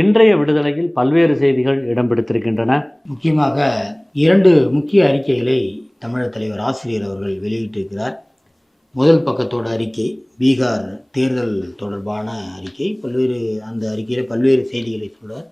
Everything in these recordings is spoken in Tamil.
இன்றைய விடுதலையில் பல்வேறு செய்திகள் இடம் பிடித்திருக்கின்றன முக்கியமாக இரண்டு முக்கிய அறிக்கைகளை தமிழக தலைவர் ஆசிரியர் அவர்கள் வெளியிட்டிருக்கிறார். முதல் பக்கத்தோட அறிக்கை பீகார் தேர்தல் தொடர்பான அறிக்கை. பல்வேறு அந்த அறிக்கையில் பல்வேறு செய்திகளை சொல்கிறார்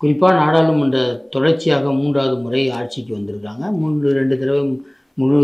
குறிப்பாக நாடாளுமன்ற தொடர்ச்சியாக மூன்றாவது முறை ஆட்சிக்கு வந்திருக்காங்க. மூன்று ரெண்டு தடவை முழு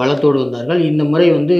பலத்தோடு வந்தார்கள். இந்த முறை வந்து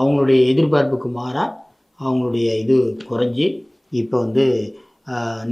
அவங்களுடைய எதிர்பார்ப்புக்கு மாறாக அவங்களுடைய இது குறைஞ்சி இப்போ வந்து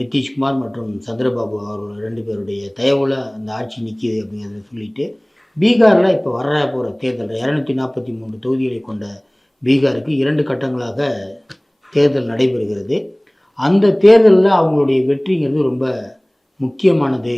நிதிஷ்குமார் மற்றும் சந்திரபாபு அவர்கள் ரெண்டு பேருடைய தயவுல அந்த ஆட்சி நிற்கிது அப்படிங்கிறத சொல்லிட்டு பீகாரில் இப்போ வர போகிற தேர்தல் இரநூத்தி நாற்பத்தி மூன்று தொகுதிகளை கொண்ட பீகாருக்கு இரண்டு கட்டங்களாக தேர்தல் நடைபெறுகிறது. அந்த தேர்தலில் அவங்களுடைய வெற்றிங்கிறது ரொம்ப முக்கியமானது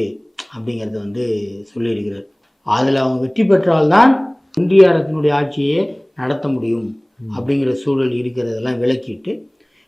அப்படிங்கிறத வந்து சொல்லியிருக்கிறார். அதில் அவங்க வெற்றி பெற்றால்தான் இந்திய அரசினுடைய ஆட்சியை நடத்த முடியும் அப்படிங்கிற சூழல் இருக்கிறதெல்லாம் விளக்கிட்டு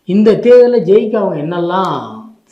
இந்த தேர்தலில் ஜெயிக்க அவங்க என்னெல்லாம்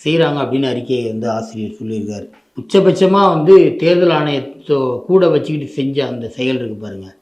செய்கிறாங்க அப்படின்னு அறிக்கையை வந்து ஆசிரியர் சொல்லியிருக்காரு. உச்சபட்சமாக வந்து தேர்தல் ஆணையத்தோ கூட வச்சுக்கிட்டு செஞ்ச அந்த செயல் இருக்குது பாருங்கள்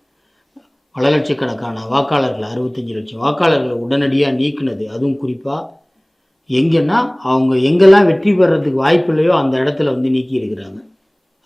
பல லட்சக்கணக்கான வாக்காளர்கள் அறுபத்தஞ்சு லட்சம் வாக்காளர்களை உடனடியாக நீக்குனது. அதுவும் குறிப்பாக எங்கன்னா அவங்க எங்கெல்லாம் வெற்றி பெறதுக்கு வாய்ப்பு இல்லையோ அந்த இடத்துல வந்து நீக்கி இருக்கிறாங்க.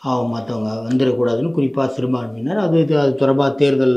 அவங்க மற்றவங்க வந்துடக்கூடாதுன்னு குறிப்பாக சிறுபான்மையினர் அது இது அது தொடர்பாக தேர்தல்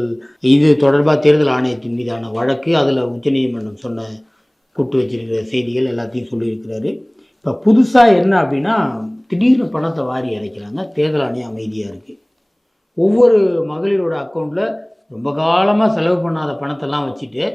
இது தொடர்பாக தேர்தல் ஆணையத்தின் மீதான வழக்கு. அதில் உச்சநீதிமன்றம் சொன்ன கூட்டு வச்சிருக்கிற செய்திகள் எல்லாத்தையும் சொல்லியிருக்கிறாரு. இப்போ புதுசாக என்ன அப்படின்னா திடீர்னு பணத்தை வாரி இறைக்கிறாங்க தேர்தல் ஆணையம் அமைதியாக இருக்குது ஒவ்வொரு மகளிரோட அக்கௌண்ட்டில் ரொம்ப காலமாக செலவு பண்ணாத பணத்தெல்லாம் வச்சுட்டு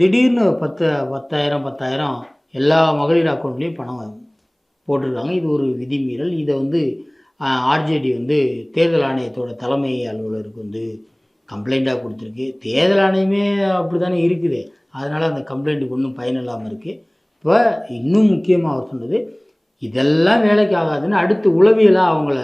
திடீர்னு பத்து பத்தாயிரம் பத்தாயிரம் எல்லா மகளிர் அக்கௌண்ட்லேயும் பணம் போட்டிருக்காங்க. இது ஒரு விதிமீறல். இதை வந்து ஆர்ஜேடி வந்து தேர்தல் ஆணையத்தோட தலைமை அலுவலருக்கு வந்து கம்ப்ளைண்ட்டாக கொடுத்துருக்கு. தேர்தல் ஆணையமே அப்படி தானே இருக்குது. அதனால் அந்த கம்ப்ளைண்ட்டுக்கு ஒன்றும் பயன் இல்லாமல் இருக்குது இப்போ இன்னும் முக்கியமாக அவர் சொன்னது இதெல்லாம் வேலைக்கு ஆகாதுன்னு அடுத்து உளவியலாக அவங்கள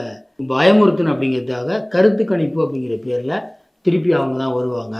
பயமுறுத்தணும் அப்படிங்கிறதுக்காக கருத்து கணிப்பு அப்படிங்கிற பேரில் திருப்பி அவங்க தான் வருவாங்க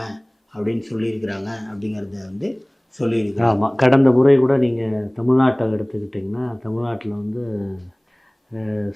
அப்படின்னு சொல்லியிருக்கிறாங்க அப்படிங்கிறத வந்து சொல்லியிருக்கிறாங்க. ஆமாம் கடந்த முறை கூட நீங்கள் தமிழ்நாட்டை எடுத்துக்கிட்டிங்கன்னா தமிழ்நாட்டில் வந்து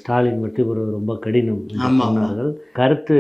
ஸ்டாலின் வெற்றி பெறுவது ரொம்ப கடினம். சொன்னார்கள். கருத்து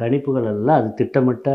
கணிப்புகள் அல்ல அது திட்டமிட்ட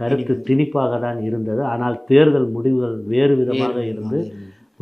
கருத்து திணிப்பாக தான் இருந்தது. ஆனால் தேர்தல் முடிவுகள் வேறு விதமாக இருந்து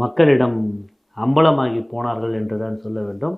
மக்களிடம் அம்பலமாகி போனார்கள் என்று தான் சொல்ல வேண்டும்.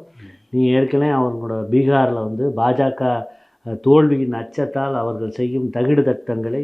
நீ ஏற்கனவே அவங்களோட பீகாரில் வந்து பாஜக தோல்வியின் அச்சத்தால் அவர்கள் செய்யும் தகிடு தட்டங்களை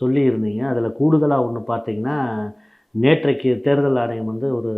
சொல்லியிருந்தீங்க. அதில் கூடுதலாக ஒன்று பார்த்தீங்கன்னா நேற்றைக்கு தேர்தல் ஆணையம் வந்து ஒரு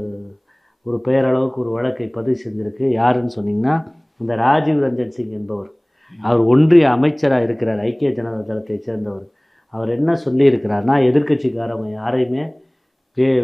ஒரு பெயரளவுக்கு ஒரு வழக்கை பதிவு செஞ்சிருக்கு. யாருன்னு சொன்னீங்கன்னா இந்த ராஜீவ் ரஞ்சன் சிங் என்பவர். அவர் ஒன்றிய அமைச்சராக இருக்கிறார். ஐக்கிய ஜனதா தளத்தை சேர்ந்தவர். அவர் என்ன சொல்லியிருக்கிறார்னா எதிர்க்கட்சிக்காரங்க யாரையுமே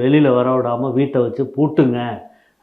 வெளியில் வர விடாமல் வீட்டை வச்சு பூட்டுங்க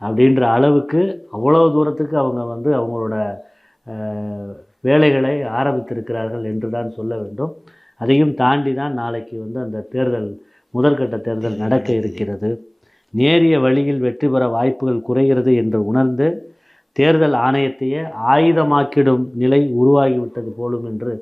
அப்படின்ற அளவுக்கு அவ்வளோ தூரத்துக்கு அவங்க வந்து அவங்களோட வேலைகளை ஆரம்பித்திருக்கிறார்கள் என்று தான் சொல்ல வேண்டும். அதையும் தாண்டி தான் நாளைக்கு வந்து அந்த தேர்தல் முதற்கட்ட தேர்தல் நடக்க இருக்கிறது. நேரிய வழியில் வெற்றி பெற வாய்ப்புகள் குறைகிறது என்று உணர்ந்து தேர்தல் ஆணையத்தையே ஆயுதமாக்கிடும் நிலை உருவாகிவிட்டது போலும் என்று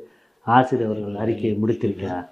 ஆசிரியர் அவர்கள் அறிக்கையை முடித்திருக்கிறார்.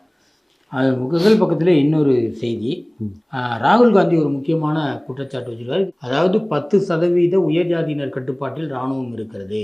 அது முதல் பக்கத்திலே இன்னொரு செய்தி. ராகுல் காந்தி ஒரு முக்கியமான குற்றச்சாட்டு வச்சிருக்காரு அதாவது பத்து சதவீத உயர்ஜாதியினர் கட்டுப்பாட்டில் இராணுவம் இருக்கிறது.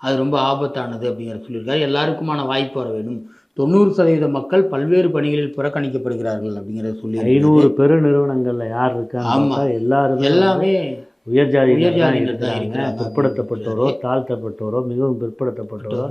அது ரொம்ப ஆபத்தானது அப்படிங்கிற சொல்லியிருக்காரு. எல்லாருக்குமான வாய்ப்பு வர வேணும் தொண்ணூறு சதவீத மக்கள் பல்வேறு பணிகளில் புறக்கணிக்கப்படுகிறார்கள் அப்படிங்கிறத சொல்லி ஐநூறு பெரு நிறுவனங்கள்ல யார் இருக்காங்க ஆமா. பார்த்தா எல்லாருமே எல்லாமே உயர் ஜாதியினர் தான் இருக்காங்க பிற்படுத்தப்பட்டோரோ தாழ்த்தப்பட்டோரோ மிகவும் பிற்படுத்தப்பட்டோரோ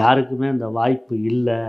யாருக்குமே அந்த வாய்ப்பு இல்லை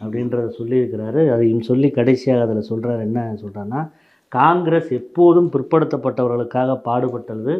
அப்படின்றத சொல்லியிருக்கிறாரு. அதையும் சொல்லி கடைசியாக அதில் சொல்கிறார் என்ன சொல்கிறான்னா காங்கிரஸ் எப்போதும் பிற்படுத்தப்பட்டவர்களுக்காக பாடுபட்டது.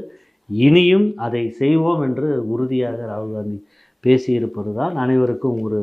இனியும் அதை செய்வோம் என்று உறுதியாக ராகுல் காந்தி பேசியிருப்பது தான் அனைவருக்கும் ஒரு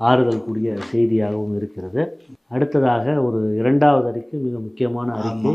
ஆறுதல் கூடிய செய்தியாகவும் இருக்கிறது. அடுத்ததாக ஒரு இரண்டாவது அறிக்கை மிக முக்கியமான அறிக்கை.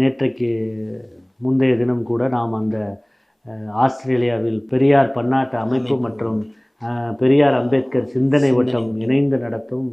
நேற்றைக்கு முந்தைய தினம் கூட நாம் அந்த ஆஸ்திரேலியாவில் பெரியார் பன்னாட்டு அமைப்பு மற்றும் பெரியார் அம்பேத்கர் சிந்தனை வட்டம் இணைந்து நடத்தும்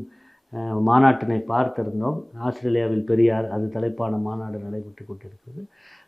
மாநாட்டினை பார்த்திருந்தோம். ஆஸ்திரேலியாவில் பெரியார் அது தலைப்பான மாநாடு நடைபெற்று கொண்டிருக்கிறது.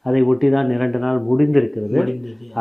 அதை ஒட்டி தான் இரண்டு நாள் முடிந்திருக்கிறது.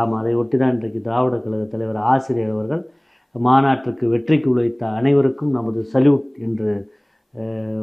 ஆமாம் அதை ஒட்டி தான் இன்றைக்கு திராவிட கழக தலைவர் ஆசிரியர் அவர்கள் மாநாட்டிற்கு வெற்றிக்கு உழைத்த அனைவருக்கும் நமது சல்யூட் என்று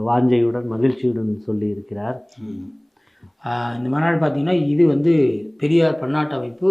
வாஞ்சையுடன் மகிழ்ச்சியுடன் சொல்லியிருக்கிறார். இந்த மாநாடு பார்த்தீங்கன்னா இது வந்து பெரியார் பன்னாட்டு அமைப்பு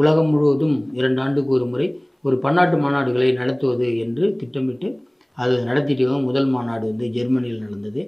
உலகம் முழுவதும் இரண்டு ஆண்டுக்கு ஒரு முறை ஒரு பன்னாட்டு மாநாடுகளை நடத்துவது என்று திட்டமிட்டு அது நடத்திட்டு முதல் மாநாடு வந்து ஜெர்மனியில் நடந்தது.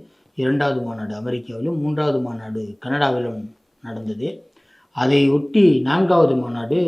இரண்டாவது மாநாடு அமெரிக்காவிலும் மூன்றாவது மாநாடு கனடாவிலும் நடந்தது. அதை ஒட்டி நான்காவது மாநாடு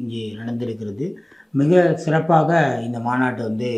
இங்கே நடந்திருக்கிறது. மிக சிறப்பாக இந்த மாநாட்டை வந்து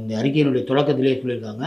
இந்த அறிக்கையினுடைய தொடக்கத்திலே சொல்லியிருக்காங்க.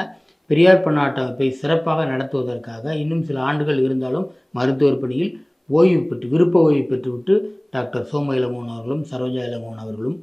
பெரியார் பன்னாட்டு சிறப்பாக நடத்துவதற்காக இன்னும் சில ஆண்டுகள் இருந்தாலும் மருத்துவர் பணியில் ஓய்வு பெற்று விருப்ப ஓய்வு பெற்றுவிட்டு டாக்டர் சோம இளமோகன் அவர்களும் சரோஜா இளமோகன் அவர்களும்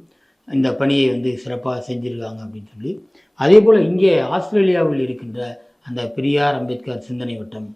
இந்த பணியை வந்து சிறப்பாக செஞ்சுருக்காங்க அப்படின்னு சொல்லி. அதே போல் இங்கே ஆஸ்திரேலியாவில் இருக்கின்ற அந்த பெரியார் அம்பேத்கர் சிந்தனை வட்டம்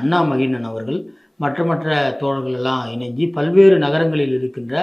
அண்ணா மகிழன் அவர்கள் மற்ற மற்ற தோழர்கள் எல்லாம் இணைஞ்சு பல்வேறு நகரங்களில் இருக்கின்ற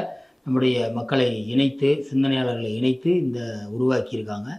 நம்முடைய மக்களை இணைத்து சிந்தனையாளர்களை இணைத்து இந்த உருவாக்கியிருக்காங்க.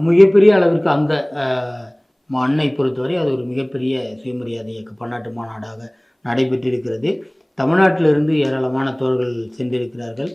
மிகப்பெரிய அளவிற்கு அந்த ஆஹ், மா- அன்னை பொறுத்தவரை அது ஒரு மிகப்பெரிய சுயமரியாதை இயக்க பன்னாட்டு மாநாடாக நடைபெற்றிருக்கிறது. தமிழ்நாட்டிலிருந்து ஏராளமான தோழர்கள் சென்றிருக்கிறார்கள்.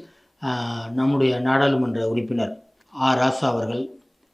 நம்முடைய நாடாளுமன்ற உறுப்பினர் ஆ. ராசா அவர்கள்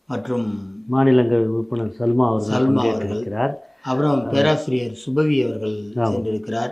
மற்றும் மாநிலங்கள் உறுப்பினர் சல்மா அவர்கள் சல்மா பங்கேற்றிருக்கிறார். அப்புறம் பேராசிரியர் சுபவி அவர்கள் சென்றிருக்கிறார்.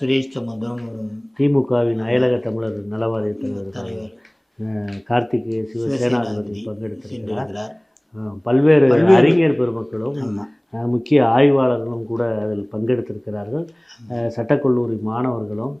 சுரேஷ் சம்பந்தம் திமுகவின் அயலக தமிழர் நலவாரிய தலைவர். கார்த்திகேய சிவசேனாதிபதி பங்கெடுத்திருக்கிறார். பல்வேறு அறிஞர் பெருமக்களும் முக்கிய ஆய்வாளர்களும் கூட அதில் பங்கெடுத்திருக்கிறார்கள். சட்டக்கல்லூரி மாணவர்களும்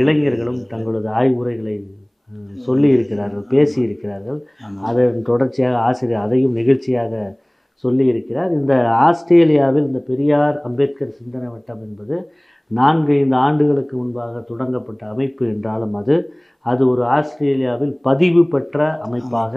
இளைஞர்களும் தங்களது ஆய்வுரைகளை சொல்லி இருக்கிறார்கள் பேசி இருக்கிறார்கள் அதன் தொடர்ச்சியாக ஆசிரியர் அதையும் நிகழ்ச்சியாக சொல்லி இருக்கிறார் இந்த ஆஸ்திரேலியாவில் இந்த பெரியார் அம்பேத்கர் சிந்தனை வட்டம் என்பது நான்கு ஐந்து ஆண்டுகளுக்கு முன்பாக தொடங்கப்பட்ட அமைப்பு என்றாலும் அது அது ஒரு ஆஸ்திரேலியாவில் பதிவு பெற்ற அமைப்பாக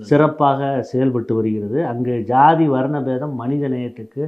சிறப்பாக செயல்பட்டு வருகிறது. அங்கு ஜாதி வர்ணபேதம் மனித நேயத்துக்கு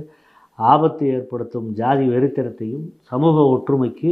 ஆபத்து ஏற்படுத்தும் ஜாதி வெறித்தனத்தையும் சமூக ஒற்றுமைக்கு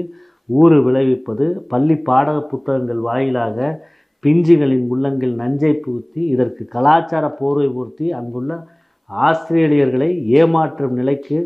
ஊறு விளைவிப்பது பள்ளி பாடக புத்தகங்கள் வாயிலாக பிஞ்சுகளின் உள்ளங்கள் நஞ்சை புகுத்தி இதற்கு கலாச்சார போர்வை பூர்த்தி அங்குள்ள ஆஸ்திரேலியர்களை ஏமாற்றும் நிலைக்கு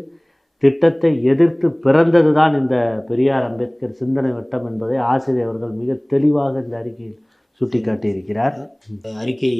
திட்டத்தை எதிர்த்து பிறந்ததுதான் இந்த பெரியார் அம்பேத்கர் சிந்தனை வட்டம் என்பதை ஆசிரியர் அவர்கள் மிக தெளிவாக இந்த அறிக்கையில் சுட்டிக்காட்டியிருக்கிறார். இந்த அறிக்கை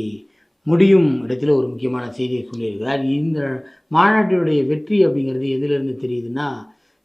முடியும் இடத்துல ஒரு முக்கியமான செய்தியை சொல்லியிருக்கிறார். இந்த மாநாட்டினுடைய வெற்றி அப்படிங்கிறது எதிலிருந்து தெரியுதுன்னா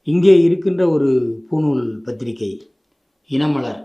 இங்கே இருக்கின்ற ஒரு பூநூல் பத்திரிகை இனமலர்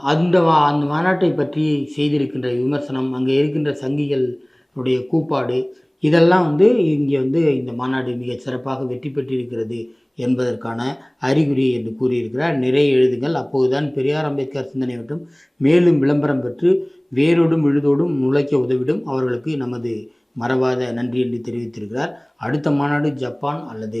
அந்த மா- அந்த மாநாட்டை பற்றி செய்திருக்கின்ற விமர்சனம் அங்கே இருக்கின்ற சங்கிகளுடைய கூப்பாடு இதெல்லாம் வந்து இங்கே வந்து இந்த மாநாடு மிக சிறப்பாக வெற்றி பெற்றிருக்கிறது என்பதற்கான அறிகுறி என்று கூறியிருக்கிறார். நிறைய எழுதுங்கள். அப்போதுதான் பெரியார் அம்பேத்கர் சிந்தனை மட்டும் மேலும் விளம்பரம் பெற்று வேரோடும் விழுதோடும் நுழைக்க உதவிடும் அவர்களுக்கு நமது மறவாத நன்றி என்று தெரிவித்திருக்கிறார். அடுத்த மாநாடு ஜப்பான் அல்லது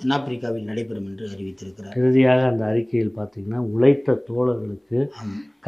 தென்னாப்பிரிக்காவில் நடைபெறும் என்று அறிவித்திருக்கிறார். இறுதியாக அந்த அறிக்கையில் பார்த்தீங்கன்னா உழைத்த தோழர்களுக்கு.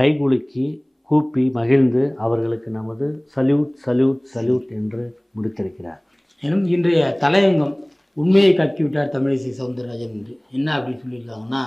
கைகுலுக்கி கூப்பி மகிழ்ந்து அவர்களுக்கு நமது சல்யூட் சல்யூட் சல்யூட் என்று முடித்திருக்கிறார். மேலும் இன்றைய தலையங்கம் உண்மையை கக்கிவிட்டார் தமிழிசை சவுந்தரராஜன் என்று. என்ன அப்படின்னு சொல்லியிருக்காங்கன்னா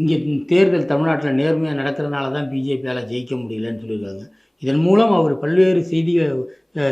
இங்கே தேர்தல் தமிழ்நாட்டில் நேர்மையாக நடக்கிறதுனால தான் பிஜேபியால் ஜெயிக்க முடியலன்னு சொல்லியிருக்காங்க. இதன் மூலம் அவர் பல்வேறு செய்திகள்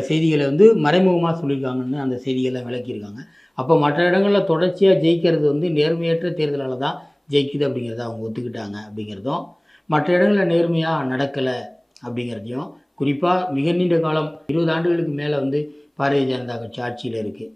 செய்திகளை வந்து மறைமுகமாக சொல்லியிருக்காங்கன்னு அந்த செய்திகளை விளக்கியிருக்காங்க. அப்போ மற்ற இடங்களில் தொடர்ச்சியாக ஜெயிக்கிறது வந்து நேர்மையற்ற தேர்தலால் தான் ஜெயிக்குது அப்படிங்கிறத அவங்க ஒத்துக்கிட்டாங்க அப்படிங்கிறதும் மற்ற இடங்களில் நேர்மையாக நடக்கலை அப்படிங்கிறதையும் குறிப்பாக மிக நீண்ட காலம் இருபது ஆண்டுகளுக்கு மேலே வந்து பாரதிய ஜனதா கட்சி ஆட்சியில் இருக்குது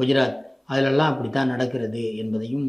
குஜராத் அதிலெல்லாம் அப்படி தான் நடக்கிறது என்பதையும்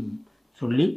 சொல்லி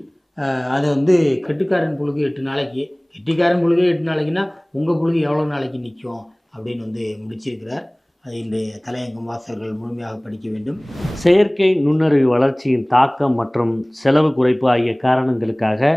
அதை வந்து கெட்டுக்காரன் புழுகு எட்டு நாளைக்கு கெட்டிக்காரன் புழுகு எட்டு நாளைக்குன்னா உங்கள் புழுகு எவ்வளோ நாளைக்கு நிற்கும் அப்படின்னு வந்து முடிச்சிருக்கிறார். அது இன்றைய தலையங்கம் வாசகர்கள் முழுமையாக படிக்க வேண்டும். செயற்கை நுண்ணறிவு வளர்ச்சியின் தாக்கம் மற்றும் செலவு குறைப்பு ஆகிய காரணங்களுக்காக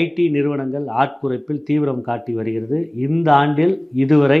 ஐடி நிறுவனங்கள் ஆட்குறைப்பில் தீவிரம் காட்டி வருகிறது. இந்த ஆண்டில் இதுவரை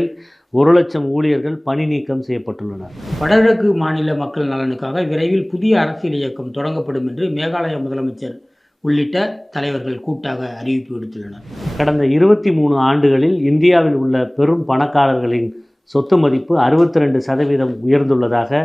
ஒரு லட்சம் ஊழியர்கள் பணி நீக்கம் செய்யப்பட்டுள்ளனர். வடகிழக்கு மாநில மக்கள் நலனுக்காக விரைவில் புதிய அரசியல் இயக்கம் தொடங்கப்படும் என்று மேகாலய முதலமைச்சர் உள்ளிட்ட தலைவர்கள் கூட்டாக அறிவிப்பு விடுத்துள்ளனர். கடந்த இருபத்தி மூணு ஆண்டுகளில் இந்தியாவில் உள்ள பெரும் பணக்காரர்களின் சொத்து மதிப்பு அறுபத்தி ரெண்டு சதவீதம் உயர்ந்துள்ளதாக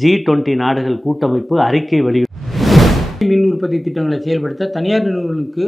ஜி டுவெண்ட்டி நாடுகள் கூட்டமைப்பு அறிக்கை வெளியிட்டுள்ளது. மின் உற்பத்தி திட்டங்களை செயல்படுத்த தனியார் நிறுவனங்களுக்கு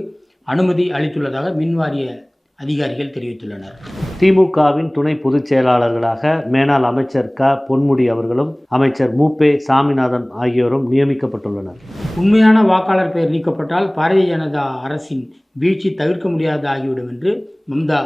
அனுமதி அளித்துள்ளதாக மின் வாரிய அதிகாரிகள் தெரிவித்துள்ளனர். திமுகவின் துணை பொதுச் செயலாளர்களாக மேனாள் அமைச்சர் க. பொன்முடி அவர்களும் அமைச்சர் மூப்பே சாமிநாதன் ஆகியோரும் நியமிக்கப்பட்டுள்ளனர். உண்மையான வாக்காளர் பெயர் நீக்கப்பட்டால் பாரதிய ஜனதா அரசின் வீழ்ச்சி தவிர்க்க முடியாத ஆகிவிடும் என்று மம்தா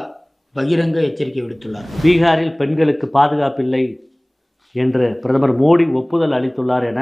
பகிரங்க எச்சரிக்கை விடுத்துள்ளார். பீகாரில் பெண்களுக்கு பாதுகாப்பில்லை என்று பிரதமர் மோடி ஒப்புதல் அளித்துள்ளார் என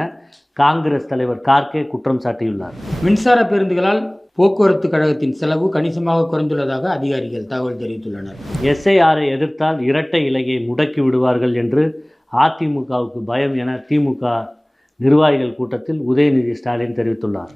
காங்கிரஸ் தலைவர் கார்கே குற்றம் சாட்டியுள்ளார். மின்சார பேருந்துகளால் போக்குவரத்து கழகத்தின் செலவு கணிசமாக குறைந்துள்ளதாக அதிகாரிகள் தகவல் தெரிவித்துள்ளனர். எஸ்ஐஆரை எதிர்த்தால் இரட்டை இலையை முடக்கி விடுவார்கள் என்று அதிமுகவுக்கு பயம் என திமுக நிர்வாகிகள் கூட்டத்தில் உதயநிதி ஸ்டாலின் தெரிவித்துள்ளார்.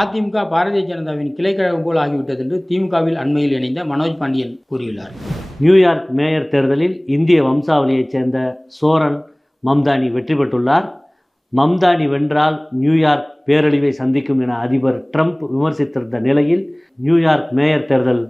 அதிமுக பாரதிய ஜனதாவின் கிளைக்கழகம் போல் ஆகிவிட்டது என்று திமுகவில் அண்மையில் இணைந்த மனோஜ் பாண்டியன் கூறியுள்ளார். நியூயார்க் மேயர் தேர்தலில் இந்திய வம்சாவளியைச் சேர்ந்த சோரன் மம்தானி வெற்றி பெற்றுள்ளார். மம்தானி வென்றால் நியூயார்க் பேரழிவை சந்திக்கும் என அதிபர் ட்ரம்ப் விமர்சித்திருந்த நிலையில் நியூயார்க் மேயர் தேர்தல்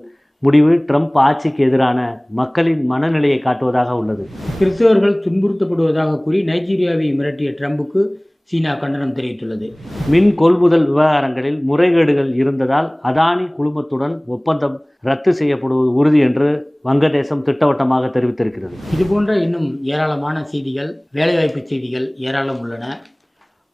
முடிவு ட்ரம்ப் ஆட்சிக்கு எதிரான மக்களின் மனநிலையை காட்டுவதாக உள்ளது. கிறிஸ்தவர்கள் துன்புறுத்தப்படுவதாக கூறி நைஜீரியாவை மிரட்டிய ட்ரம்புக்கு சீனா கண்டனம் தெரிவித்துள்ளது. மின் கொள்முதல் விவகாரங்களில் முறைகேடுகள் இருந்ததால் அதானி குழுமத்துடன் ஒப்பந்தம் ரத்து செய்யப்படுவது உறுதி என்று வங்கதேசம் திட்டவட்டமாக தெரிவித்திருக்கிறது. இதுபோன்ற இன்னும் ஏராளமான செய்திகள் வேலைவாய்ப்பு செய்திகள் ஏராளம் உள்ளன.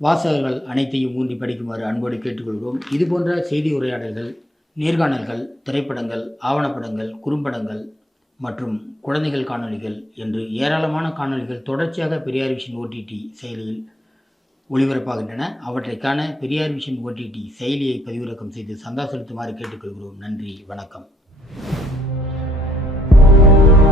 வாசகர்கள் அனைத்தையும் ஊன்றி படிக்குமாறு அன்போடு கேட்டுக்கொள்கிறோம். இதுபோன்ற செய்தி உரையாடல்கள் நேர்காணல்கள் திரைப்படங்கள் ஆவணப்படங்கள் குறும்படங்கள் மற்றும் குழந்தைகள் காணொளிகள் என்று ஏராளமான காணொளிகள் தொடர்ச்சியாக பெரியார் விஷன் ஓடிடி செயலியில் ஒளிபரப்பாகின்றன. அவற்றைக்கான பெரியார் விஷன் ஓடிடி செயலியை பதிவிறக்கம் செய்து சந்தா செலுத்துமாறு கேட்டுக்கொள்கிறோம். நன்றி. வணக்கம்.